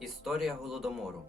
Історія Голодомору.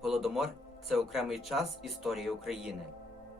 Голодомор це окремий час історії України.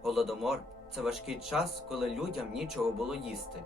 Голодомор це важкий час, коли людям нічого було їсти.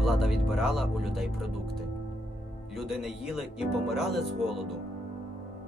Влада відбирала у людей продукти. Люди не їли і помирали з голоду.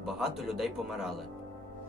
Багато людей помирали.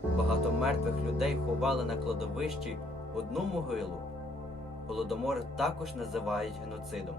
Багато мертвих людей ховали на кладовищі одну могилу. Голодомор також називають геноцидом.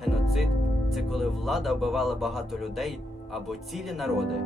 Геноцид це коли влада вбивала багато людей або цілі народи.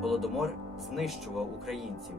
Голодомор знищував українців.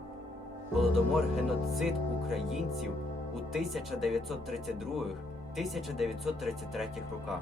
Голодомор геноцид українців у 1932-1933 роках.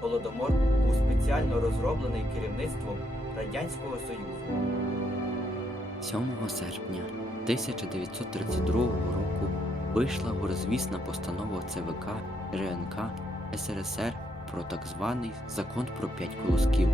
Голодомор був спеціально розроблений керівництвом Радянського Союзу. 7 серпня 1932 року вийшла горозвісна постанова ЦВК РНК СРСР про так званий Закон про п'ять колосків,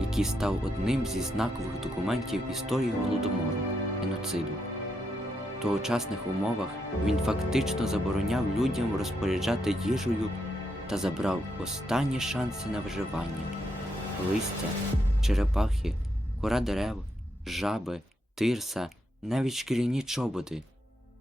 який став одним зі знакових документів історії голодомору геноциду. В тогочасних умовах він фактично забороняв людям розпоряджати їжею та забрав останні шанси на виживання. Листя, черепахи, кора дерев, жаби, тирса, навіть шкіряні чоботи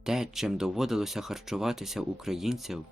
те, чим доводилося харчуватися українців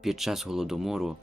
під час голодомору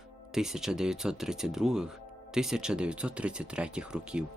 1932-1933 років.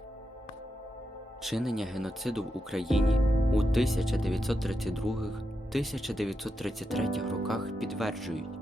Чинення геноциду в Україні у 1932-1933 роках підтверджують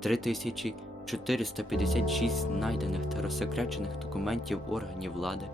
3456 знайдених та розсекречених документів органів влади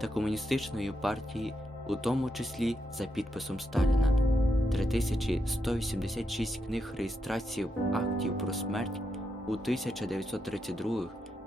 та комуністичної партії, у тому числі за підписом Сталіна, 3186 книг реєстрації актів про смерть у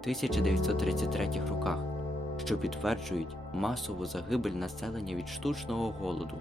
1932-1933 роках, що підтверджують масову загибель населення від штучного голоду.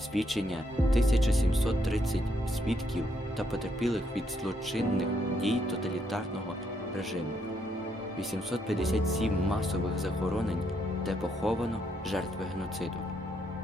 Свідчення 1730 свідків та потерпілих від злочинних дій тоталітарного режиму, 857 масових захоронень, де поховано жертви геноциду,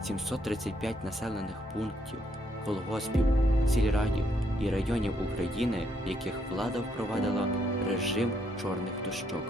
735 населених пунктів, колгоспів, сільрадів і районів України, в яких влада впровадила режим чорних дощок,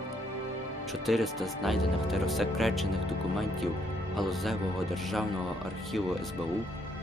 400 знайдених та розсекречених документів Галузевого державного архіву СБУ,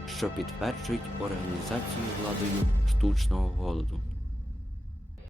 що підтверджують організацію владою штучного голоду.